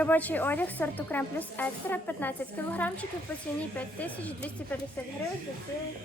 Робочий одяг сорту Крем плюс екстра 15 кілограмчиків по ціні 5250 гривень за цей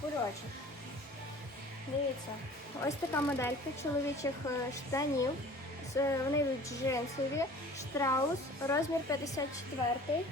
курочок. Дивіться, ось така моделька чоловічих е, штанів. Вони йдуть джинсові, штраус, розмір 54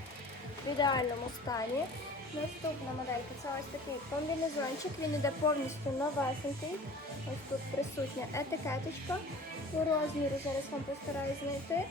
в ідеальному стані. Наступна моделька це ось такий комбінезончик. Він іде повністю новесенький. Ось тут присутня етикеточка по розміру. Зараз вам постараюсь знайти.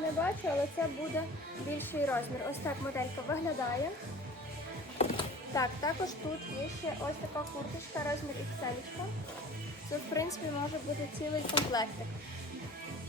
Не бачу, але це буде більший розмір. Ось так моделька виглядає. Так, також тут є ще ось така курточка, розмір XL. Це, в принципі, може бути цілий комплектик.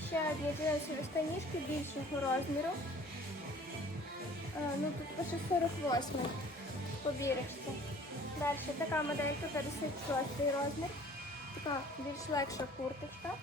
Ще одні джинсові штанішки більшого розміру. Е, ну, тут пише 48 побірочку. Далі така моделька 56 розмір. Така більш легша курточка.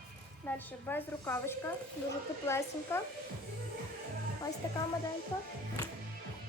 Далі без рукавичка, дуже теплесенька. Ось така моделька.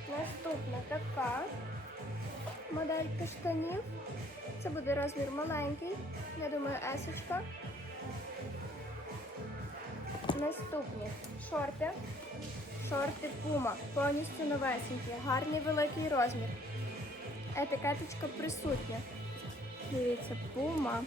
Наступна така моделька штанів. Це буде розмір маленький. Я думаю, есочка. Наступні шорти. Шорти Puma. Повністю новесенькі. Гарний великий розмір. Етикеточка присутня. Дивіться, Puma.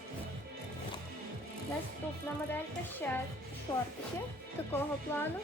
Наступна моделька ще шортики такого плану.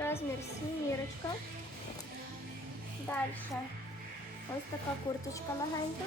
Розмір сімірочка. Далі ось така курточка легенька.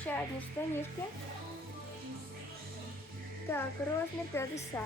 Ще одні штанішки. Так, розмір 50.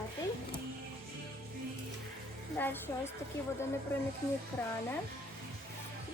Далі ось такі водонепроникні крани.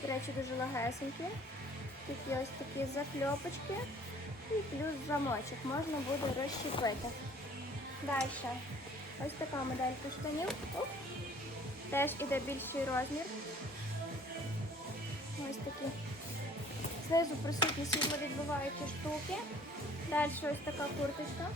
До речі, дуже легесенькі. Такі ось такі закльопочки. І плюс замочок можна буде розщепити. Далі. Ось така моделька штанів. Оп. Теж іде більший розмір. Ось такі. Знизу присутні світловідбиваючі штуки. Далі ось така курточка.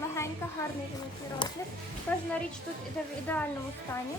Легенька, гарний розмір. Кожна річ тут іде в ідеальному стані.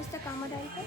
Ось така моделька.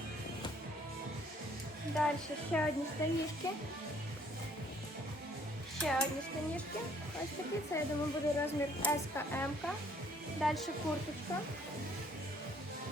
Далі ще одні штанішки. Ще одні штанішки. Ось такі. Це, я думаю, буде розмір СКМ. Далі курточка.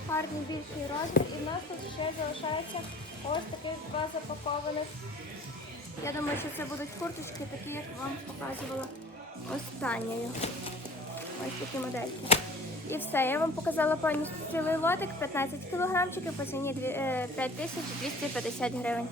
Гарний більший розмір. І в нас тут ще залишається ось таких два запакованих. Я думаю, що це будуть курточки, такі, як вам показувала останньою. Ось такі модельки. І все, я вам показала повністю цілий лотик, 15 кілограмчиків по ціні дві- е, 5250 гривень.